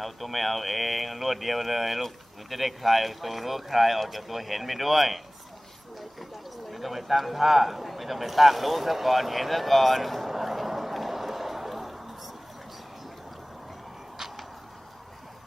เอาตัวไม่เอาเองรวดเดียวเลยลูกมันจะได้คลายตัวรู้คลายออกจากตัวเห็นไปด้วยไม่ต้องไปตั้งท่าไม่ต้องไปตั้งรู้ซะก่อนเห็นซะก่อน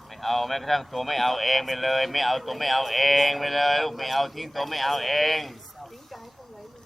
ไม่เอาแม้กระทั่งตัวไม่เอาเองไปเลย ไม่เอาตัวไม่เอาเองไปเลยลูกไม่เอาทิ้งตัวไม่เอาเอง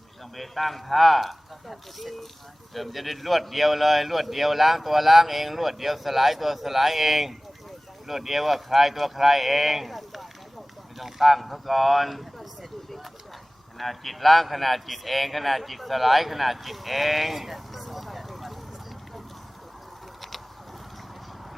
ไม่ต้องไปตั้งท่าเดิมจะได้รวดเดียวเลยรวดเดียวล้างตัวล้างเองรวดเดียวสลายตัวสลายเอง รวดเดียวว่าคลายตัวคลายเอง ไม่ต้องตั้งเขาก่อนขนาดจิตล้างขนาดจิตเองขนาดจิตสลายขนาดจิตเอง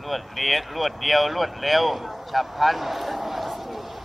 รวดเรียดรวดเดียวรวดเร็ว ฉับพลัน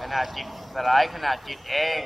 ขนาดจิตสลายขนาดจิตเอง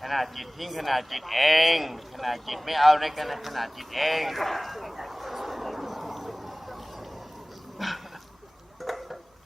ขนาดจิตทิ้งขนาดจิตเองขนาดจิตไม่เอาในขณะขนาดจิตเอง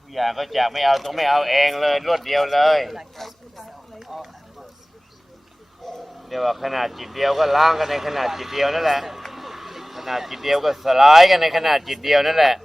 ทุก อย่างก็จากไม่เอาต้องไม่เอาเองเลยรวดเดียวเลย เรียกว่าขนาดจิตเดียวก็ล้างกันในขนาดจิตเดียวนั่นแหละ ขนาดจิตเดียวก็สลายกันในขนาดจิตเดียวนั่นแหละ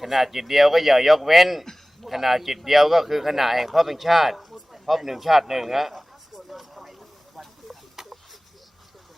ขนาดจิตเดียวก็อย่ายกเว้น ขนาดจิตเดียวก็คือขนาดแห่งพบเป็นชาติพบหนึ่งชาติหนึ่งฮะ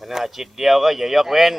ขนาดจิตเดียวก็อย่ายกเว้น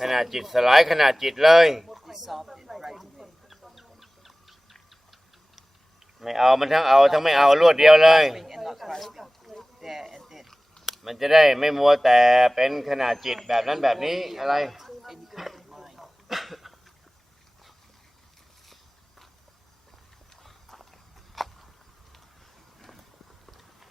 ขนาดจิตสลายขนาดจิตเลย ไม่เอามันทั้งเอาทั้งไม่เอารวดเดียวเลย มันจะได้ไม่มัวแต่เป็นขนาดจิตแบบนั้นแบบนี้อะไร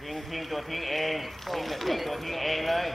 ทิ้งทิ้งตัวทิ้งเองทิ้งกับทิ้งตัวทิ้งเองเลย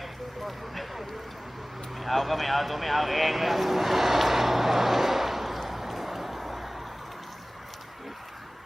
เอาก็ไม่เอาตัวไม่เอาเองเลย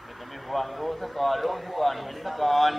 ไม่ต้องไม่ห่วงรู้ซะก่อนรู้ซะก่อนเห็นซะก่อน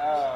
เออ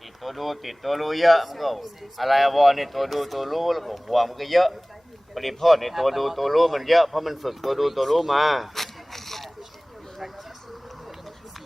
ติดตัวดูติดตัวรู้เยอะมันก็อะไรอวรในตัวดูตัวรู้แล้วก็ห่วงมันก็เยอะ ปริโภทในตัวดูตัวรู้มันเยอะเพราะมันฝึกตัวดูตัวรู้มา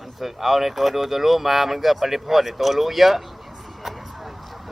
มันฝึกเอาในตัวดูตัวรู้มา มันก็ปริโภทในตัวรู้เยอะ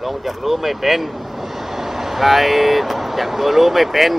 ลงจากรู้ไม่เป็น ใครจากตัวรู้ไม่เป็น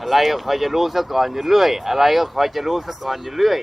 อะไรก็คอยจะรู้ซะก่อนอยู่เรื่อย อะไรก็คอยจะรู้ซะก่อนอยู่เรื่อย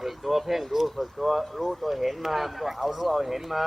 ฝึกตัวเพ่งดูฝึกตัวรู้ตัวเห็นมามันก็เอารู้เอาเห็นมา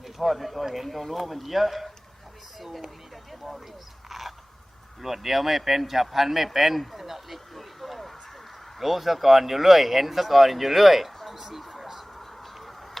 ในโทษในตัวเห็นตัวรู้มันเยอะรวดเดียวไม่เป็นฉับพันไม่เป็น รู้ซะก่อนอยู่เรื่อย เห็นซะก่อนอยู่เรื่อย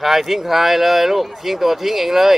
คลายทิ้งคลายเลยลูกทิ้งตัวทิ้งเองเลย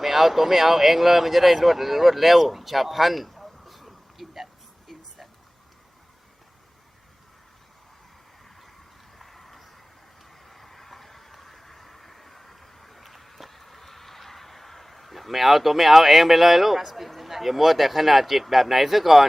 ไม่เอาตัวไม่เอาเองเลย มันจะได้รวดรวดเร็วฉับพลันไม่เอาตัวไม่เอาเองไปเลยลูก อย่ามัวแต่ขนาดจิตแบบไหนซะก่อน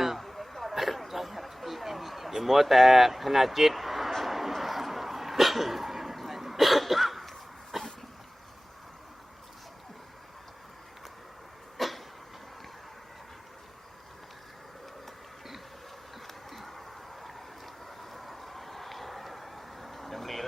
อย่ามัวแต่ขนาดจิต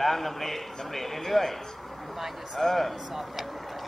ล้างดำริดำริเรื่อย remind Uh. yourself to solve everything.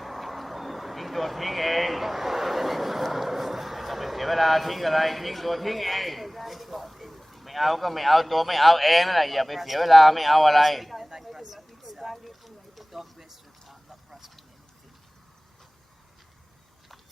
ๆทิ้งตัวทิ้งเองไม่ต้องไปเสียเวลาทิ้งอะไร ทิ้งตัวทิ้งเอง ไม่เอาก็ไม่เอาตัวไม่เอาเองนั่นแหละอย่าไปเสียเวลาไม่เอาอะไร And like grasping yourself. Don't waste your time not grasping anything.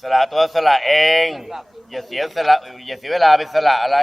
สละตัวสละเอง อย่าเสียสละอย่าเสียเวลาไปสละอะไร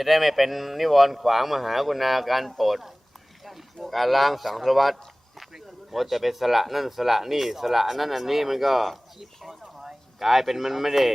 จะได้ไม่เป็นนิวรณ์ขวางมหากุณาการโปรด การล้างสังสวัตรหมดจะเป็นสละนั่นสละนี่สละนั่นอันนี้มันก็กลายเป็นมันไม่ได้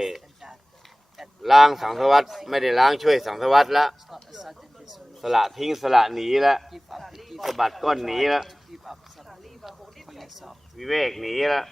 ล้างสังสารวัตรไม่ได้ล้างช่วยสังสารวัตแล้วสละทิ้งสละหนีแล้วสะบัดก้อนหนีแล้ววิเวกหนีแล้ะ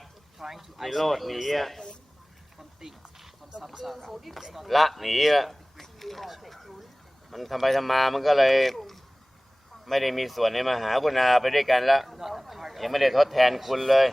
ในโลดหนีละหนีละ มันทำไปทำมามันก็เลย ไม่ได้มีส่วนในมหากรุณาไปด้วยกันละยังไม่ได้ทดแทนคุณเลย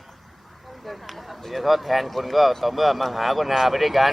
จะทดแทนคุณก็ต่อเมื่อมหากรุณาไปด้วยกัน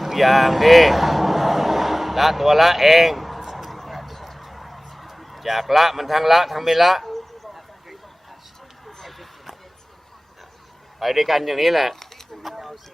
ทุกอย่างดีละตัวละเองจากละมันทั้งละทั้งไม่ละ ไปด้วยกันอย่างนี้แหละ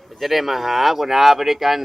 มันจะได้มาหากุณาไปด้วยกัน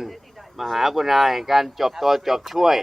มาหากุณาแห่งการจบตัวจบช่วย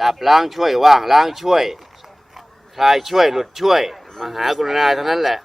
ดับล้างช่วยว่างล้างช่วย คลายช่วยหลุดช่วย มหากรุณาเท่านั้นแหละ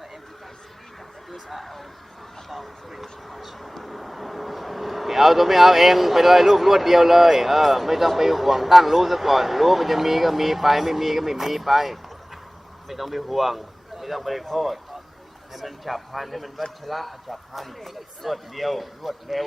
ไม่เอาตัวไม่เอาเองไปเลยลูกรวดเดียวเลย เออ ไม่ต้องไปห่วงตั้งรู้ซะก่อน รู้มันจะมีก็มีไป ไม่มีก็ไม่มีไป ไม่ต้องไปห่วง ไม่ต้องไปโทษให้มันฉับพลันให้มันวัชระฉับพลันรวดเดียวรวดเร็ว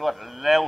รวดเร็ว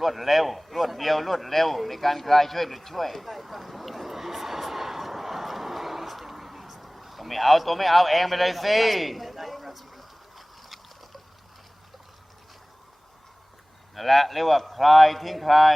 รวดเร็ว รวดเดียว รวดเร็ว ในการคลายช่วยหรือช่วยต้องไม่เอาตัวไม่เอาเองไปเลยสินั่นแหละเรียกว่าคลายทิ้งคลาย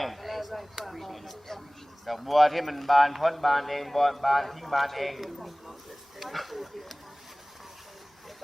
ดอกบัวที่มันบานพ้นบานเองบานบานทิ้งบานเอง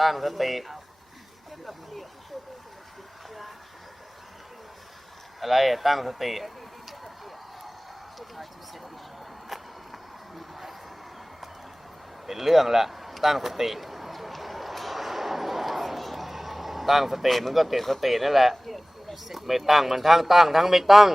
ตั้งสติ อะไรตั้งสติ เป็นเรื่องละตั้งสติ ตั้งสติมันก็ติดสตินั่นแหละ ไม่ตั้งมันทั้งตั้ง ทั้งไม่ตั้ง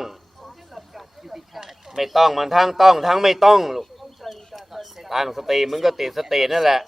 ไม่ต้องมันทั้งต้อง ทั้งไม่ต้องลูกตั้งสติมันก็ติดสตินั่นแหละ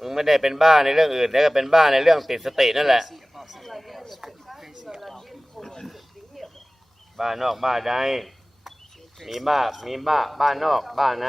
มึงไม่ได้เป็นบ้าในเรื่องอื่นแล้วก็เป็นบ้าในเรื่องติดสตินั่นแหละ บ้านอกบ้านในมีบ้ามีบ้าบ้านนอกบ้านใน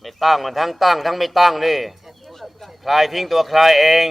ไม่ตั้งมันทั้งตั้ง ทั้งไม่ตั้งนี่คลายทิ้งตัวคลายเอง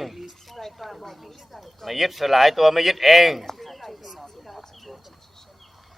ไม่ยึดสลายตัวไม่ยึดเอง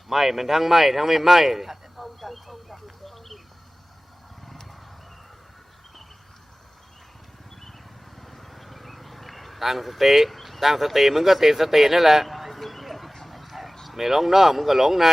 ไม่มันทั้งไม่ทั้งไม่ไม่ ตั้งสติตั้งสติมึงก็ติดสตินั่นแหละ ไม่หลงนอกมึงก็หลงใน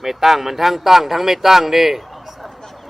ไม่ตั้งมันทั้งตั้ง ทั้งไม่ตั้งดิ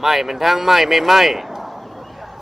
ไม่มันทั้งไม่ไม่ไม่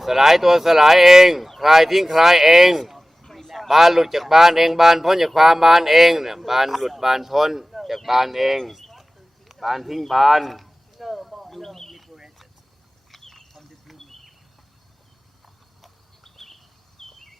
สลายตัวสลายเอง คลายทิ้งคลายเอง บานหลุดจากบานเองบานพ้นจากความบานเองเนี่ยบานหลุดบานพ้นจากบานเอง บานทิ้งบาน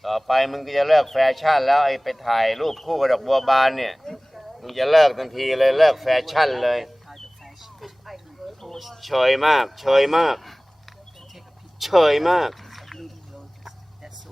ต่อไปมึงก็จะเลิกแฟชั่นแล้วไอ้ไปถ่ายรูปคู่กับดอกบัวบานเนี่ยมึงจะเลิกทันทีเลยเลิกแฟชั่นเลยเฉยมากเฉยมากเฉยมาก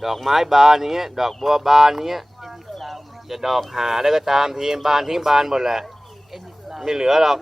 ดอกไม้บานอย่างเงี้ยดอกบัวบานอย่างเงี้ยจะดอกหาแล้วก็ตามทีบานทิ้งบานหมดแหละ ไม่เหลือหรอก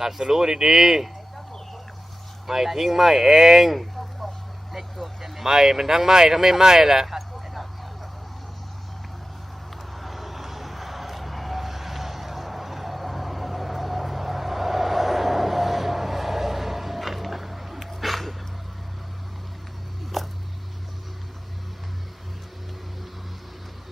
ตัดสรู้ดีๆ ไม่ทิ้งไม่เอง let go of them and ไม่มันทั้งไม่ทั้งไม่ไม่แหละ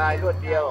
ลายทิ้งคลายรวดเดียว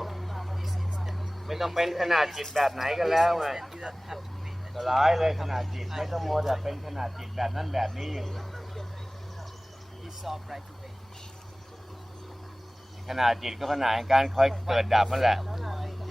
This instant. ไม่ต้องเป็นขนาดจิตแบบไหนก็แล้วไง You don't have to make สลายเลยขนาดจิต ไม่ต้องโมวแต่เป็นขนาดจิตแบบนั้นแบบนี้อยู่ it dissolve right away. ขนาดจิตก็ขนาดแห่งการคอยเกิดดับนั่นแหละ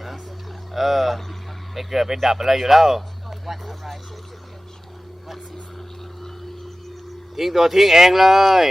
นะเออไปเกิดไปดับอะไรอยู่แล้ว What arises, what ceases. ทิ้งตัวทิ้งเองเลย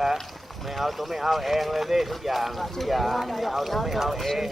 ละไม่เอาตัวไม่เอาเองเลยนี่ทุกอย่างทุกอย่างไม่เอาตัวไม่เอาเอง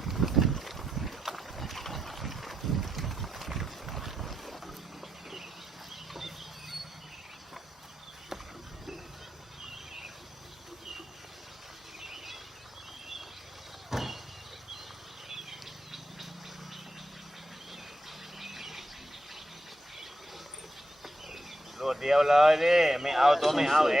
ยวเลยนี่ไม่เอาตัวไม่เอาเอ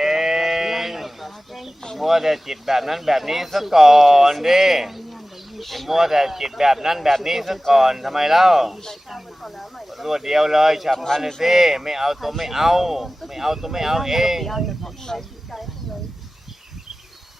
งมัวแต่จิตแบบนั้นแบบนี้ซะก่อนดิมัวแต่จิตแบบนั้นแบบนี้ซะก่อนทำไมเล่ารวดเดียวเลยฉับพลันเลยสิไม่เอาตัวไม่เอา ไม่เอาตัวไม่เอาเอง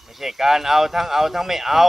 ไม่ใช่การเอาทั้งเอาทั้งไม่เอา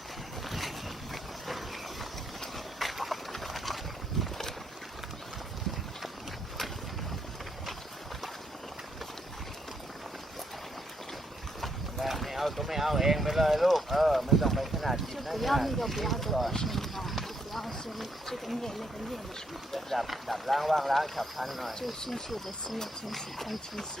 速的心要清洗，更清洗。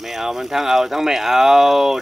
ไม่เอามันทั้งเอาทั้งไม่เอา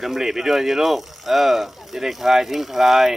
ดำริไปด้วยสิลูก เออ จะได้คลายทิ้งคลาย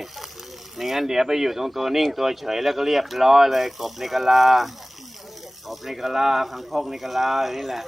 ไม่งั้นเดี๋ยวไปอยู่ตรงตัวนิ่งตัวเฉยแล้วก็เรียบร้อยเลยกบในกะลากบในกะลาคังคกในกะลาอย่างนี้แหละ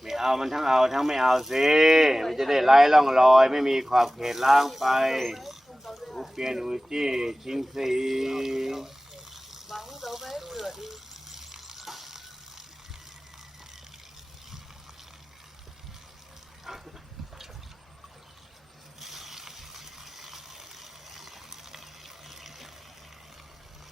ไม่เอามันทั้งเอาทั้งไม่เอาสิมันจะได้ไล่ล่องลอย ไม่มีขอบเขตล้างไปอุเปียนอุจีชิงสี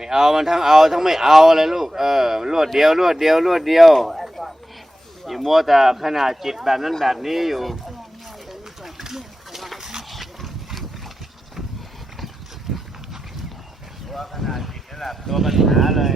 ไม่เอามันทั้งเอาทั้งไม่เอาเลยลูก เออรวดเดียวรวดเดียวรวดเดียว อย่ามัวแต่ขนาดจิตแบบนั้นแบบนี้อยู่ตัวขนาดจิตนั่นแหละตัวปัญหาเลย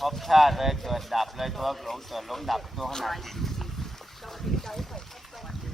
พบชาติเลยเกิดดับเลยตัวหลงเกิดหลงดับตัวขนาดจิต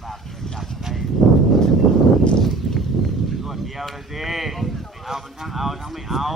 บาปเกิดดับอะไรรวดเดียวเลยสิ เอามันทั้งเอาทั้งไม่เอา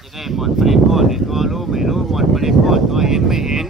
จะได้หมดปริโภคในตัวรู้ไม่รู้หมดปริโภคตัวเห็นไม่เห็น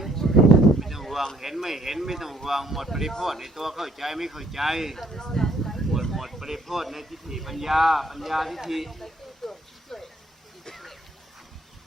ไม่ต้องห่วงเห็นไม่เห็นไม่ต้องห่วงหมดปริโภคในตัวเข้าใจไม่เข้าใจ หมดหมดปริโภคในทิฏฐิปัญญา ปัญญาทิฏฐิ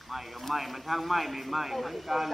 ไม่ก็ไม่มันทั้งไม่ไม่ไม่เหมือนกัน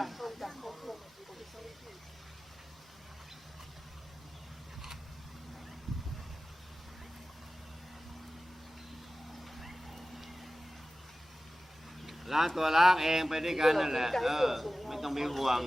ล้างตัวล้างเองไปด้วยกันนั่นแหละ เออ ไม่ต้องไปห่วง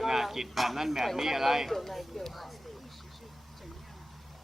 ขนาดจิตแบบนั้นแบบนี้อะไร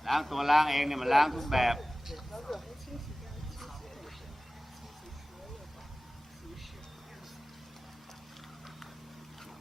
ล้างตัวล้างเองเนี่ยมันล้างทุกแบบ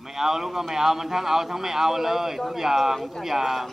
ไม่เอาลูกก็ไม่เอามันทั้งเอาทั้งไม่เอาเลย ทุกอย่างทุกอย่าง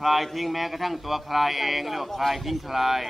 คลายทิ้งแม้กระทั่งตัวคลายเองเรียกว่าคลายทิ้งคลาย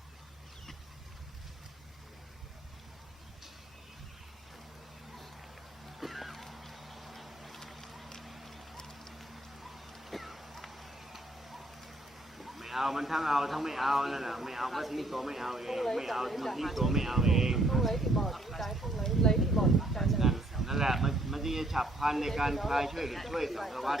เอามันทั้งเอาทั้งไม่เอานั่นแหละไม่เอาก็ทิ้งตัวไม่เอาเอง ไม่เอามันทิ้งตัวไม่เอาเอง không lấy thì bỏ những cái không lấy lấy thì bỏ những cái นั่นนั่นแหละมันมันจะฉับพลันในการคลายช่วยหรือช่วยสังสารวัตร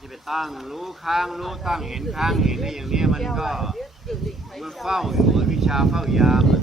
จะไปตั้งรู้ค้างรู้ตั้งเห็นค้างเห็นได้อย่างนี้มันก็มันเฝ้าอยู่เหมือนวิชาเฝ้ายามอะ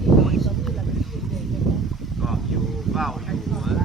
เกาะอยู่เฝ้าอยู่อะ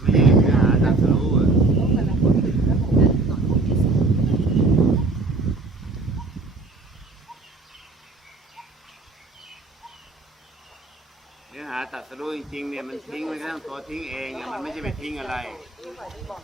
ไม่ใช่หาทาง เนื้อหาตัดส รู้จริงเนี่ยมันทิ้งแม้กระทั่งตัวทิ้งเองอะมันไม่ใช่ไปทิ้งอะไร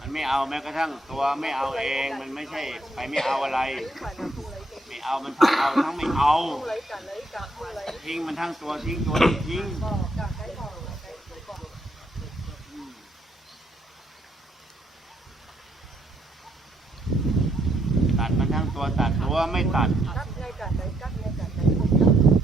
มันไม่เอาแม้กระทั่งตัวไม่เอาเองมันไม่ใช่ไปไม่เอาอะไร ไม่เอามันทั้งเอาทั้งไม่เอา ทิ้งมันทั้งตัวทิ้งตัวทิ้งตัดมันทั้งตัวตัดตัวไม่ตัด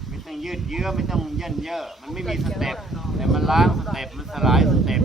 ไม่ต้องยืดเยื้อไม่ต้องเย่นเยอะมันไม่มีสเต็ป แต่มันล้างสเต็ปมันสลายสเต็ป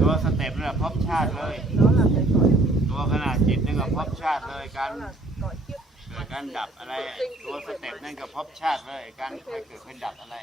ตัวสเต็ปนั่แหละพบชาติเลย ตัวขนาดจิตนั่ก็พบชาติเลยการเกิดการดับอะไรตัวสเต็ปนั่นก็พบชาติเลยการเกิดค่อยดับอะไร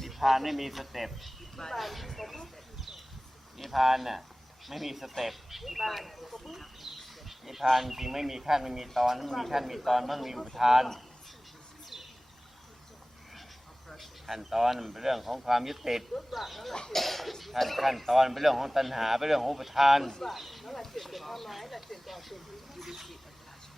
นิพพานไม่มีสเต็ปนิพพานน่ะไม่มีสเต็ปนิพพานจริงไม่มีขั้นไม่มีตอนไม่มีขั้นมีตอนมันมีอุปทาน ขั้นตอนมันเป็นเรื่องของความยึดติดขั้นขั้นตอนเป็นเรื่องของตัณหาเป็นเรื่องของอุปทาน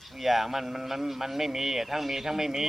ทุกอย่างมันมันมันมันไม่มีทั้งมีทั้งไม่มี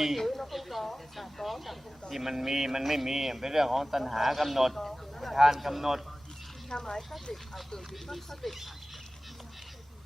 ที่มันมีมันไม่มีเป็นเรื่องของตัณหากำหนดอุปทานกำหนด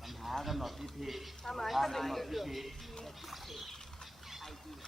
ตัณหากำหนดทิฏฐิอุปทานกำหนดทิฏฐิ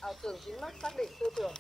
ảo tưởng chính mắt xác định tư tưởng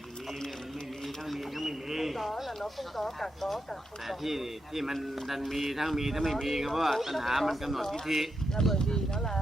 ไม่มีเนี่ยมันไม่มีทั้งมีทั้งไม่มี có là nó không có cả có cả không แต่ có ที่ที่มันดันมีทั้งมีทั้งไม่มีก็เพราะว่าตัณหามันกำหนดทิฏฐิ là bởi vì nó là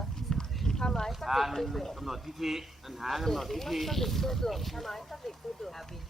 tham ái ทาน xác định tư tưởng กำหนดทิฏฐิตัณหากำหนด tưởng ทิฏ chính ฐิ mắt xác định tư tưởng tham ái xác định tư tưởng having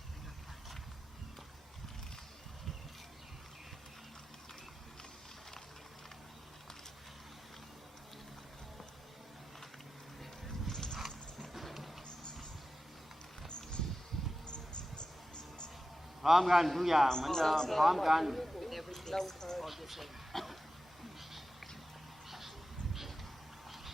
ร้อมกันทุกอย่างเหมือนเดิมพร้อมกัน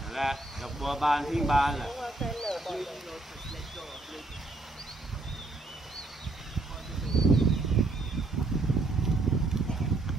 นั่แหละดอกบัวบานทิ้งบานแหละ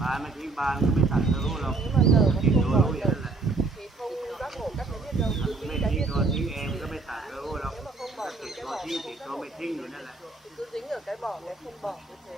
บานมาทิ้งบานก็ไม่ตัดจะรู้หรอก nếu mà nở mà ติด không ตัว bỏ รู้อย่าง được นั้นแหละ thì không giác ngộ các cái biết đâu cứ ไม่ tính cái ทิ้ง biết ตัวทิ้งเองก็ไม่ตัดจะรู้หรอก nếu mà không bỏ ติ thì ด cái ตัว bỏ ทิ้ง không ติด giác ตัว ngộ ไม่ทิ้งอยู่นั่นแหละ thì cứ dính ở cái bỏ cái không bỏ như thế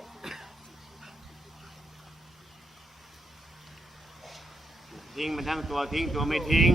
ทิ้งมันทั้งตัวทิ้งตัวไม่ทิ้ง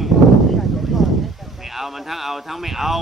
cả cái bỏ hay cả ไม่ cái เอามันทั้งเอาทั้งไม่เอา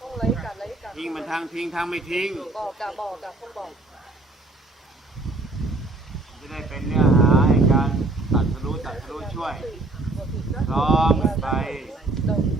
không lấy cả lấy cả ทิ้ง không มัน lấy. ทั้งทิ้งทั้งไม่ทิ้ง bỏ cả bỏ cả không bỏ จะได้เป็นเนื้อหาให้การตัดสู้ช่วยพร้อมไป đồng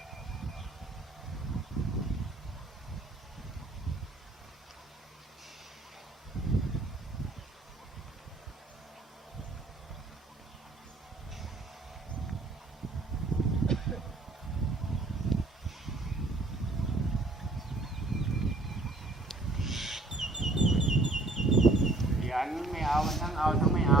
เขียนไม่เอามันทั้งเอาทั้งไม่เอา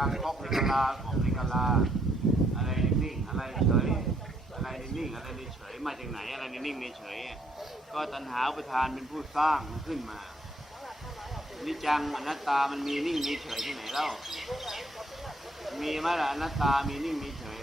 ทางคกในกะลาของในกะลา อะไรนิ่งอะไรเฉยอะไรนิ่งอะไรนเฉยมาจากไหนอะไรนิ่งนเฉยก็ตัณหาอุปทานเป็นผู้สร้างขึ้นมานิจังอนัตตามันมีนิ่งมีเฉยที่ไหนเล่า มีไหมล่ะอนัตตามีนิ่งมีเฉย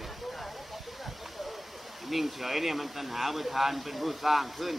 นิ่งเฉยเนี่ยมันตัณหาอุปทานเป็นผู้สร้างขึ้น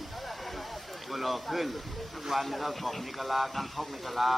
ก็หลอขึ้นทุกวันเรากบในกลากลางคกในกลา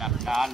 ดักดัน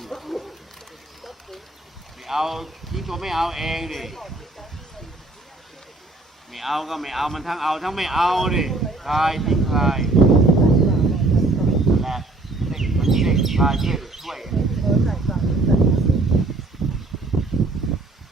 ไม่เอาที่ตัวไม่เอาเองดิไม่เอาก็ไม่เอามันทั้งเอาทั้งไม่เอาดิคลายทิ้งคลายและเด็กมันเด็กคลายช่วยช่วยกัน mới giải tỏa được giải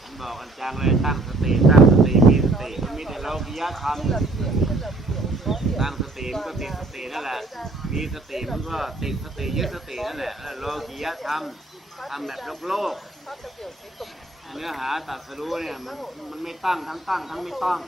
ผมบอกกันจังเลย ตั้งสติมันก็ติดสตินั่นแหละ มีสติมันก็ติดสติยึดสตินั่นแหละแล้วโลกียธรรมทำแบบโลกโลกเนื้อหาตัดสรู้เนี่ยมันมันไม่ตั้งทั้งตั้งทั้งไม่ต้อง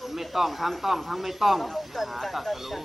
มันไม่ต้องทั้งต้องทั้งไม่ต้องเนื้อหาตัดสรู้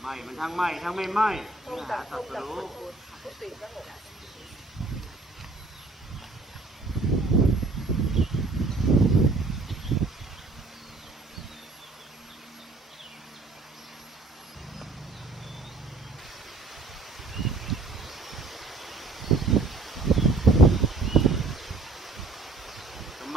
ไม่มันทั้งไม่ทั้งไม่ไม่เนื้อหาตัดสรู้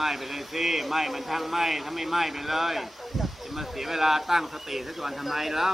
ไม่ไปเลยสิไม่มันทั้งไม่ทั้งไม่ไม่ไปเลย จะมาเสียเวลาตั้งสติซะก่อนทำไมเล่า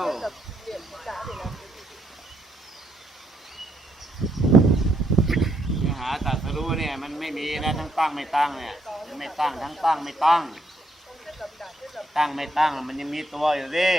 เนื้อหาตัดสรู้เนี่ยมันไม่มีนะทั้งตั้งไม่ตั้งเนี่ยมันไม่ตั้งทั้งตั้งไม่ตั้ง ตั้งไม่ตั้งมันยังมีตัวอยู่ดิ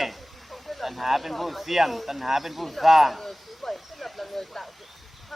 ตัณหาเป็นผู้เสี่ยงตัณหาเป็นผู้สร้าง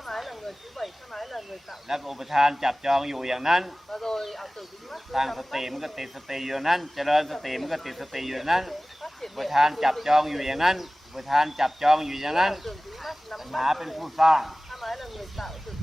người thứ bảy thiết lập là người tạo dựng tham ái là người thứ bảy tham ái là người tạo แล้วก็อุปทานจับจองอยู่อย่างนั้น và rồi ảo tưởng dính mắt ตั้งสติมันก็ติดสติอยู่นั้น เจริญสติมันก็ติดสติอยู่นั้น phát triển อุปทานจับจองอยู่อย่างนั้น อุปทานจับจองอยู่อย่างนั้น ảo tưởng dính mắt ตัณ nắm หา bắt เป็นผู้สร้าง tham ái là người tạo dựng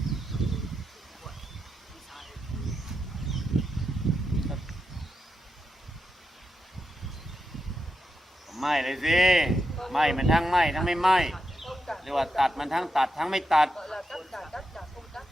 ไม่เลยสิไม่มันทั้งไม่ทั้งไม่ไม่ không cả เรียกว่าตัดมันทั้งตัดทั้งไม่ตัด gọi là cắt cả cắt cả không cắt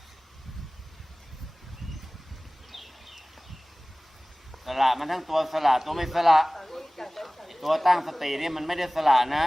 สละมันทั้งตัวสละตัวไม่สละ và đi cả cái cả ตัวตั้งสตินี่มันไม่ได้สละนะ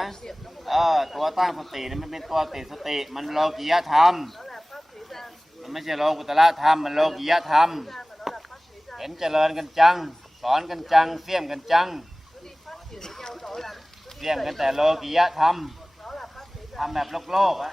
เออตัวตั้งสตินี่มันเป็นตัวติดสติ มันโลกิยธรรม nó là pháp thế gian มันไม่ใช่โลกุตละธรรม มันโลกิยธรรม ra mà nó là pháp thế gian เห็นเจริญกันจัง สอนกันจังเสี่ยมกันจัง nó đi phát triển với nhau rõ lắm nó đi เสี่ยมกันแต่โลกิยธรรม nó là pháp thế ทำแบบโลกโลกอะ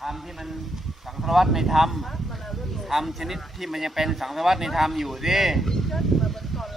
ทำที่มันสังสารวัตในธรรมทำชนิดที่มันยังเป็นสังสารวัตในธรรมอยู่สิ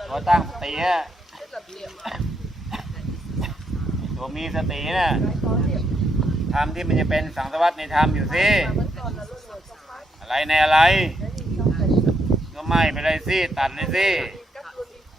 ตัวตั้งสติอะตัวมีสติน่ะทำที่มันยังเป็นสังสารวัตในธรรมอยู่สิอะไรในอะไร ก็ไม่ไปเลยสิตัดเลยสิ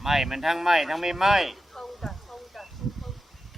ไม่มันทั้งไม่ทั้งไม่ไม่ không cả không cả không không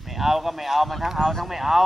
ไม่ เอาก็ไม่เอามันทั้งเอาทั้งไม่เอา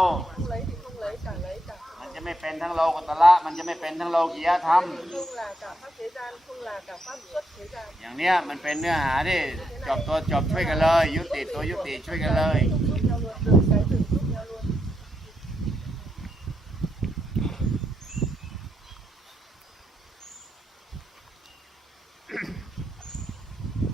มันจะไม่เป็นทั้งโลกุตละมันจะไม่เป็นทั้งโลกียธรรม อย่างเนี้ยมันเป็นเนื้อหาที่จบตัวจบช่วยกันเลย ยุติตัวยุติช่วยกันเลย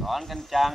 สอนกันจัง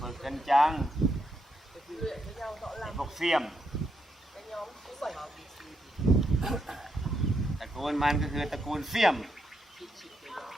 ฝึกกันจัง luyện với nhau rõ ไอ้ lắm พวกเสี่ยม cái nhóm thứ bảy ตระกูลมันก็คือตระกูลเสี่ยม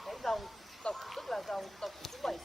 cái dòng tộc tức là dòng tộc thứ bảy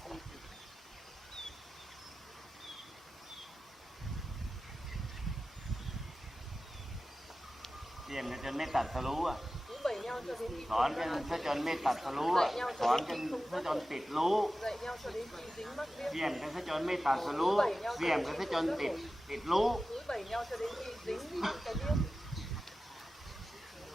เสี่ยมกันจนไม่ตัด สอนเป็นพระจนไม่ตัดรู้สอนเป็นพระจนติดรู้เสี่ยงจนพระจนไม่ตัดรู้เสี่ยงจนพระจนติดติดรู้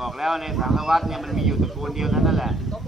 บอกแล้วในสังฆวัตเนี่ยมันมีอยู่ตระกูลเดียวนั้นแหละตระ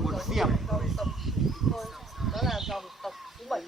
กูลเสี่ยม thôi đó là dòng tộc thứ bảy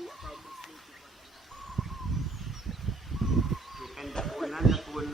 ที่เป็นตระกูลนั้นตระกูล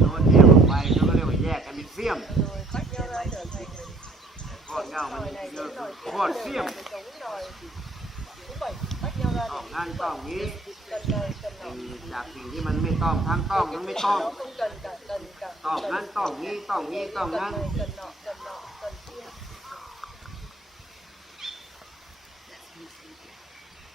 โน้นแยกออกไปเขาก็เรียกว่าแยกกันเป็นเสี่ยม rồi tách nhau ra trở thành โคตรเงามัน nòi này เยอดเสี้ยม cái giống nòi thứ bảy tách nhau ra ต้องานั่นต้องนี้จากสิ่งที่มันไม่ต้องทั้งต้องทั้งไม่ต้องต้องนั้นต้องนี้ต้องนี้ต้องนั้น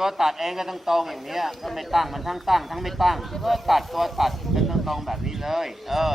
ตัวตัดเองก็ต้องตรงอย่างเนี้ยก็ไม่ตั้งมันทั้งตั้ง ทั้งไม่ตั้งก็ตัดตัวตัดก็ต้องตรงแบบนี้เลย เออ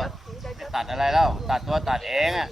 ไม่ตัดอะไรแล้วตัดตัวตัดเองอะ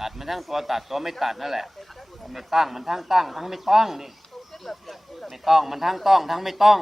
ตัดมันทั้งตัวตัดตัวไม่ตัดนั่นแหละไม่ตั้งมันทั้งตั้ง ทั้งไม่ต้องนี่ไม่ต้องมันทั้งต้อง ทั้งไม่ต้อง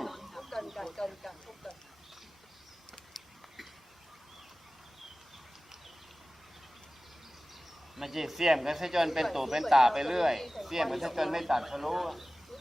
มันจะเสี่ยมกันซะจนเป็นตู่เป็นตาไปเรื่อย เสี่ยมกันซะจนไม่ตัดทะลุ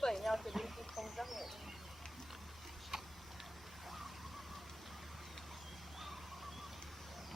bảy nhau từ đi không giác ngộ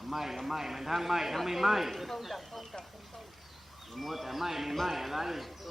ไหม้ก็ไหม้มันทั้งไหม้ทั้งไม่ไหม้ không cả không cả không không อย่ามัวแต่ไหม้ไม่ไหม้อะไร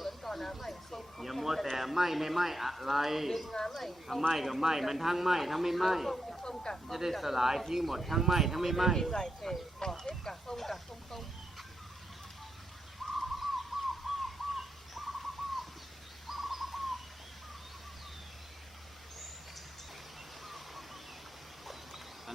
vẫn còn ám ảnh không อย่ามัวแต่ไหม้ไม่ไหม้อะไร đừng ám ảnh ถ้าไหม้ก็ไหม้มันทั้งไหม้ทั้งไม่ไหม้ không thì không cả จะ không ได้ cả สลายทิ้งหมดทั้งไหม้ทั้งไม่ไหม้ giải thể bỏ hết cả không cả không không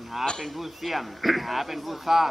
ญหาเป็นผู้เสี่ยมปัญหาเป็นผู้สร้าง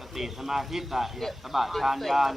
สติสมาธิตะยะตบะฌานญาณ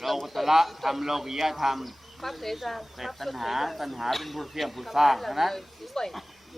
โลกุตระธรรมโลกิยธรรม pháp thế gian เสร็จ pháp ตัณหาตัณหาเป็นผู้เสี่ยมผู้สร้างเท่า là นั้น người thứ bảy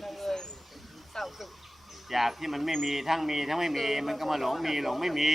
là người tạo dựng จากที่มันไม่มีทั้งมีทั้งไม่มี มันก็มาหลงมีหลงไม่มี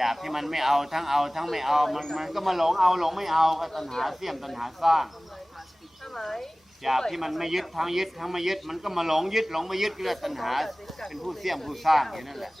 จากที่มันไม่เอาทั้งเอาทั้งไม่เอา มันมันก็มาหลงเอาหลงไม่เอาก็ตัณหาเสี่ยมตัณหาสร้าง จากที่มันไม่ยึดทั้งยึดทั้งไม่ยึดมันก็มาหลงยึดหลงไม่ยึดก็เลยตัณหา เป็นผู้เสี่ยมผู้สร้างอย่างนั้นแหละ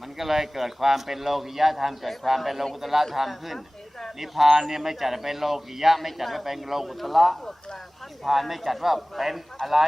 มันก็เลยเกิดความเป็นโลกิยะธรรมเกิดความเป็นโลกุตระธรรมขึ้น นิพพานเนี่ยไม่จัดเป็นโลกิยะ ไม่จัดว่าเป็นโลกุตระนิพพานไม่จัดว่าเป็นอะไร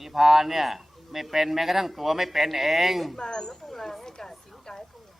นิพพานเนี่ยไม่เป็นแม้กระทั่งตัวไม่เป็นเอง niết bàn nó không là ngay cả chính cái không là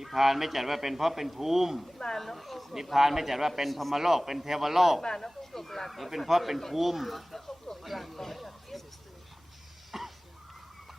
นิพพานไม่จัดว่าเป็นเพราะเป็นภูมิ niết bàn nó không thuộc นิพ là พานไม่จัดว่าเป็นพรหมโลก เป็นเทวโลก niết bàn nó không thuộc là หรือ có เป็น phản เพราะ ứng, เป็นภูมิ nó không thuộc là có là kiếp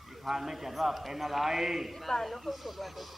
นิพพานไม่จัดว่าเป็นอะไร niết bàn nó không thuộc là cái gì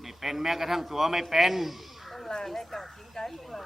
ไม่เป็นแม้กระทั่งตัวไม่เป็น không là ngay cả chính cái không là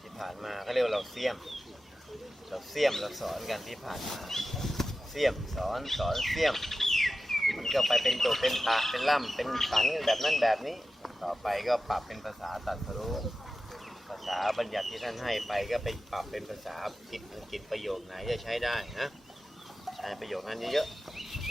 ที่ผ่านมาก็เรียกว่าเราเสี่ยม เราเสี่ยมเราสอนกันที่ผ่านมา เสี่ยมสอนสอนเสี่ยม มันก็ไปเป็นตัวเป็นตาเป็นล่ำเป็นสันแบบนั้นแบบนี้ ต่อไปก็ปรับเป็นภาษาตัดสรู้ภาษาบัญญัติที่ท่านให้ไปก็ไปปรับเป็นภาษาอังกฤษประโยคไหนจะใช้ได้นะใช้ประโยคนั้นเยอะๆโอเค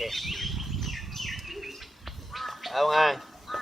เอาไง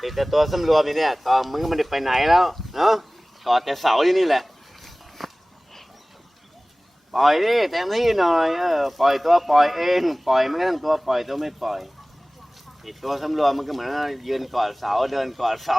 ติดแต่ตัวสำรวมอยู่เนี่ยตอนมึงก็ไม่ได้ไปไหนแล้วเนาะกอดแต่เสาอยู่นี่แหละปล่อยดิเต็มที่หน่อยเออปล่อยตัวปล่อยเอง ปล่อยไม่กระทั่งตัวปล่อยตัวไม่ปล่อย ตัวสำรวมมันก็เหมือนยืนกอดเสาเดินกอดเสา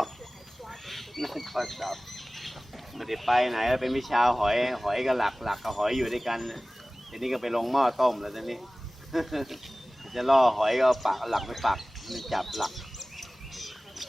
นั่งกอดเสาไม่ได้ไปไหนเป็นวิชาหอย หอยกับหลักหลักกับหอยอยู่ด้วยกันทีนี้ก็ไปลงหม้อต้มแล้วทีนี้ จะล่อหอยก็เอาปักเอาหลักไปปักมันจับหลัก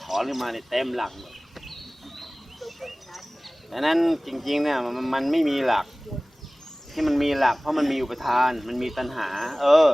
ถอนขึ้นมาในยเต็มหลักหมดดังนั้นจริงๆเนี่ยมันมันไม่มีหลัก ที่มันมีหลัก เพราะมันมีอุปทาน มันมีตัณหา เออ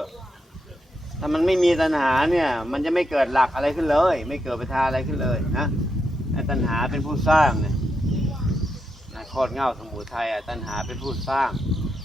ถ้ามันไม่มีตัณหาเนี่ย มันจะไม่เกิดหลักอะไรขึ้นเลย ไม่เกิดอุปทาอะไรขึ้นเลยนะไอ้ตัณหาเป็นผู้สร้างเนี่ยโคตรเง่าสมุทัยอะตัณหาเป็นผู้สร้าง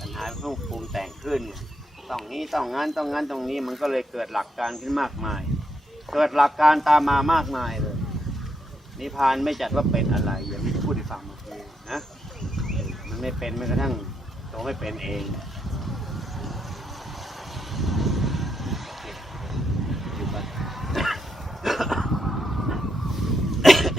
ตัณหาเป็นผู้ปรุงแต่งขึ้นต้องนี้ต้องงั้นต้องงั้นตรงนี้มันก็เลยเกิดหลักการขึ้นมากมาย เกิดหลักการตามมามากมายเลยนิพพานไม่จัดว่าเป็นอะไรอย่างที่พูดให้ฟังเมื่อกี้นะมันไม่เป็นแม้กระทั่งตัวไม่เป็นเอง